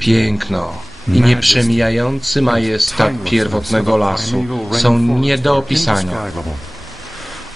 Piękno i nieprzemijający majestat pierwotnego lasu są nie do opisania.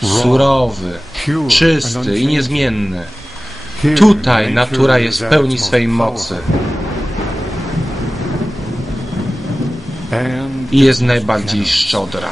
Surowy, czysty i niezmienny. Tutaj natura jest w pełni swej mocy i jest najbardziej szczodra.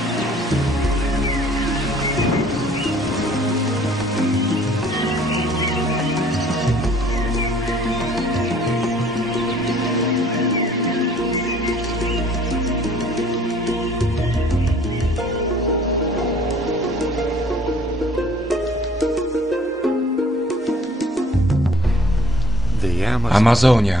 Amazonia.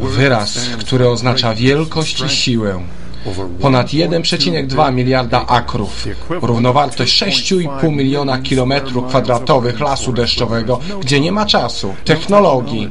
Wyraz, który oznacza wielkość i siłę. Ponad 1,2 miliarda akrów, równowartość 6,5 miliona kilometrów kwadratowych lasu deszczowego, gdzie nie ma czasu, technologii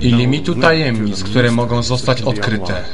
i limitu tajemnic, które mogą zostać odkryte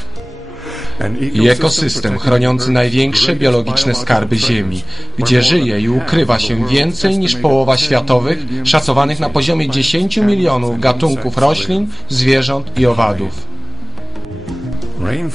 i ekosystem chroniący największe biologiczne skarby Ziemi, gdzie żyje i ukrywa się więcej niż połowa światowych, szacowanych na poziomie 10 milionów gatunków roślin, zwierząt i owadów.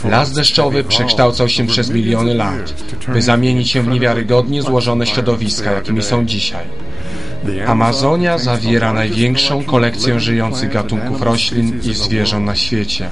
Las deszczowy przekształcał się przez miliony lat, by zamienić się w niewiarygodnie złożone środowiska, jakimi są dzisiaj. Amazonia zawiera największą kolekcję żyjących gatunków roślin i zwierząt na świecie.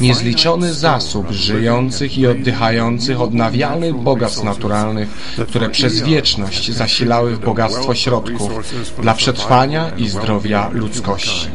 Niezliczony zasób żyjących i oddychających odnawialnych bogactw naturalnych, które przez wieczność zasilały w bogactwo środków dla przetrwania i zdrowia ludzkości.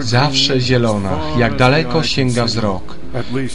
Zawsze zielona, jak daleko sięga wzrok.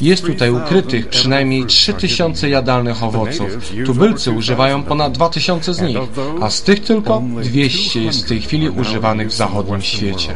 Jest tutaj ukrytych przynajmniej 3000 jadalnych owoców. Tubylcy używają ponad 2000 z nich, a z tych tylko 200 jest w tej chwili używanych w zachodnim świecie.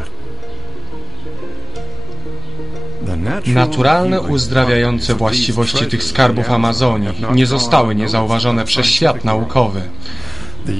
Naturalne uzdrawiające właściwości tych skarbów Amazonii nie zostały niezauważone przez świat naukowy.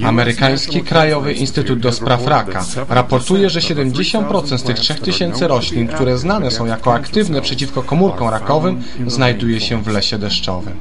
Amerykański Krajowy Instytut do Spraw Raka raportuje, że 70% z tych 3000 roślin, które znane są jako aktywne przeciwko komórkom rakowym, znajduje się w lesie deszczowym.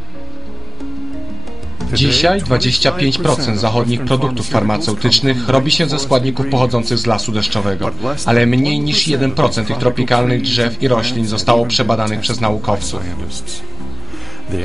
Dzisiaj 25% zachodnich produktów farmaceutycznych robi się ze składników pochodzących z lasu deszczowego, ale mniej niż 1% tych tropikalnych drzew i roślin zostało przebadanych przez naukowców.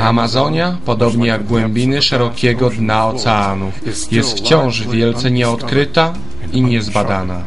Amazonia, podobnie jak głębiny szerokiego dna oceanów, jest wciąż wielce nieodkryta i niezbadana.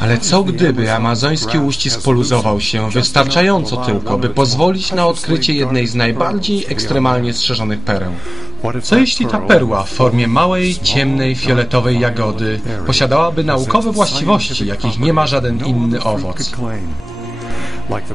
Ale co gdyby amazoński uścisk poluzował się wystarczająco tylko, by pozwolić na odkrycie jednej z najbardziej ekstremalnie strzeżonych pereł? Co jeśli ta perła w formie małej, ciemnej, fioletowej jagody posiadałaby naukowe właściwości, jakich nie ma żaden inny owoc?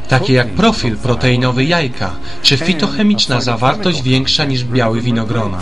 Takie jak profil proteinowy jajka, czy fitochemiczna zawartość większa niż biały winogrona.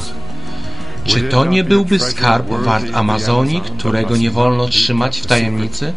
Czy to nie byłby skarb wart Amazonii, którego nie wolno trzymać w tajemnicy?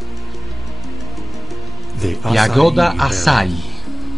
Jagoda acai.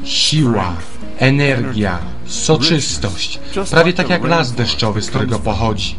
Siła, energia, soczystość, prawie tak jak las deszczowy, z którego pochodzi.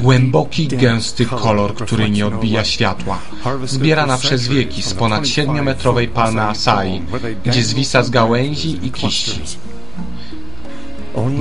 Głęboki, gęsty kolor, który nie odbija światła. Zbierana przez wieki z ponad 7-metrowej palmy asai, gdzie zwisa z gałęzi i kiści.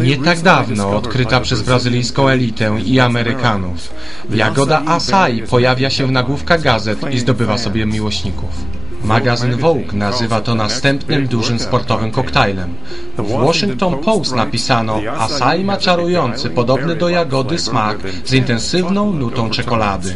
Nie tak dawno odkryta przez brazylijską elitę i Amerykanów. Jagoda Asai pojawia się w nagłówkach gazet i zdobywa sobie miłośników. Magazyn Vogue nazywa to następnym dużym sportowym koktajlem. W Washington Post napisano Asai ma czarujący, podobny do jagody smak z intensywną nutą czekolady.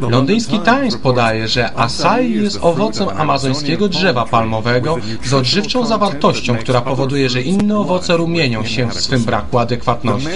Londyński Times podaje, że Asai jest owocem amazońskiego drzewa palmowego z odżywczą zawartością, która powoduje, że inne owoce rumienią się w swym braku adekwatności.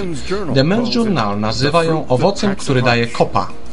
The Men's Journal nazywa ją owocem, który daje kopa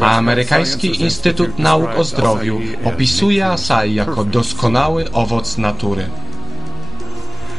Amerykański Instytut Nauk o Zdrowiu opisuje asai jako doskonały owoc natury.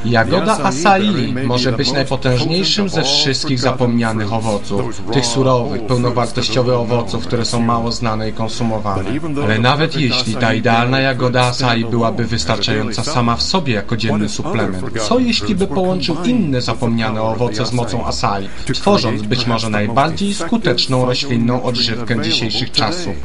Jagoda acai może być najpotężniejszym ze wszystkich zapomnianych owoców, tych surowych, pełnowartościowych owoców, które są mało znane i konsumowane. Ale nawet jeśli ta idealna jagoda acai byłaby wystarczająca sama w sobie jako dzienny suplement, co jeśli by połączył inne zapomniane owoce z mocą acai, tworząc być może najbardziej skuteczną roślinną odżywkę dzisiejszych czasów?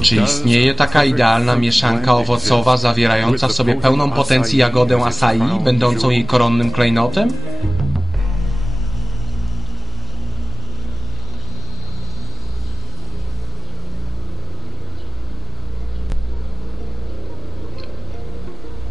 Czy istnieje taka idealna mieszanka owocowa zawierająca w sobie pełną potencji jagodę asai, będącą jej koronnym klejnotem?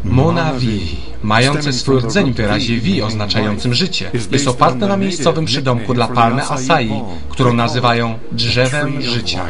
Mona Monavi, mające swój rdzeń w wyrazie wi oznaczającym życie, jest oparte na miejscowym przydomku dla palmy asai, którą nazywają drzewem życia.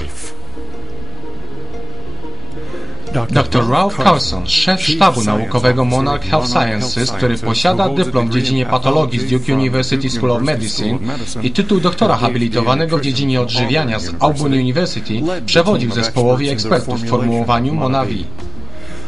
Dr Ralph Carlson, szef sztabu naukowego Monarch Health Sciences, który posiada dyplom w dziedzinie patologii z Duke University School of Medicine i tytuł doktora habilitowanego w dziedzinie odżywiania z Auburn University, przewodził zespołowi ekspertów w formułowaniu Monavi.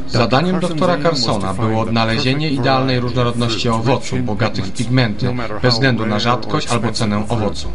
Zadaniem doktora Carsona było odnalezienie idealnej różnorodności owocu, bogatych w pigmenty, bez względu na rzadkość albo cenę owocu.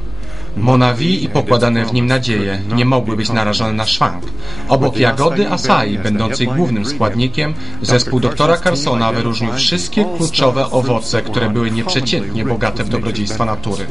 Monavi i pokładane w nim nadzieje nie mogły być narażone na szwank. Obok jagody Asai, będącej głównym składnikiem, zespół doktora Carsona wyróżnił wszystkie kluczowe owoce, które były nieprzeciętnie bogate w dobrodziejstwa natury.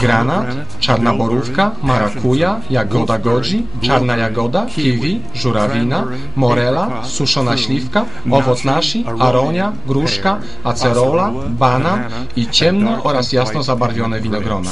Granat, czarna borówka, marakuja, jagoda goji, czarna jagoda, kiwi, żurawina, morela, suszona śliwka, owoc nashi, aronia, gruszka, acerola, banan i ciemno oraz jasno zabarwione winogrona.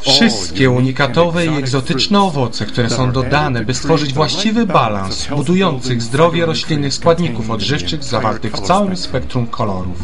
Wszystkie unikatowe i egzotyczne owoce, które są dodane, by stworzyć właściwy balans budujących zdrowie roślinnych składników odżywczych zawartych w całym spektrum kolorów.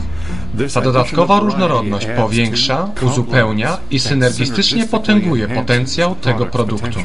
Ta dodatkowa różnorodność powiększa, uzupełnia i synergistycznie potęguje potencjał tego produktu.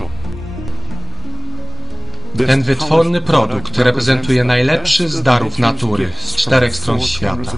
Ten wytworny produkt reprezentuje najlepszy z darów natury z czterech stron świata.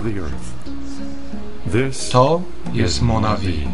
To jest Monavi.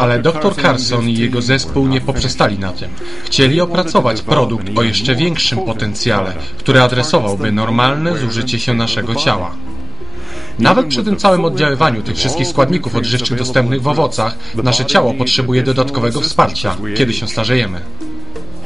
Ale dr Carson i jego zespół nie poprzestali na tym. Chcieli opracować produkt o jeszcze większym potencjale, który adresowałby normalne zużycie się naszego ciała. Nawet przy tym całym oddziaływaniu tych wszystkich składników odżywczych dostępnych w owocach, nasze ciało potrzebuje dodatkowego wsparcia, kiedy się starzejemy.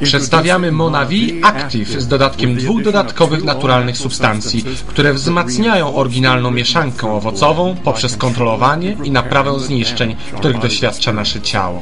Przedstawiamy Monavi Active z dodatkiem dwóch dodatkowych naturalnych substancji, które wzmacniają oryginalną mieszankę owocową poprzez kontrolowanie i naprawę zniszczeń, których doświadcza nasze ciało.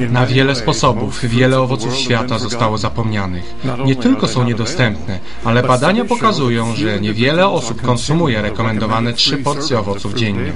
Na wiele sposobów wiele owoców świata zostało zapomnianych. Nie tylko są niedostępne, ale badania pokazują, że niewiele osób konsumuje rekomendowane trzy porcje owoców dziennie.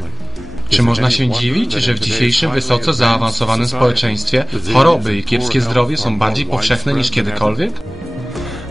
Czy można się dziwić, że w dzisiejszym wysoce zaawansowanym społeczeństwie choroby i kiepskie zdrowie są bardziej powszechne niż kiedykolwiek?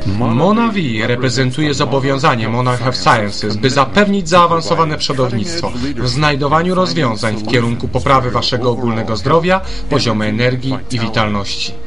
Monavi reprezentuje zobowiązanie Monarch Health Sciences, by zapewnić zaawansowane przodownictwo w znajdowaniu rozwiązań w kierunku poprawy waszego ogólnego zdrowia, poziomu energii i witalności.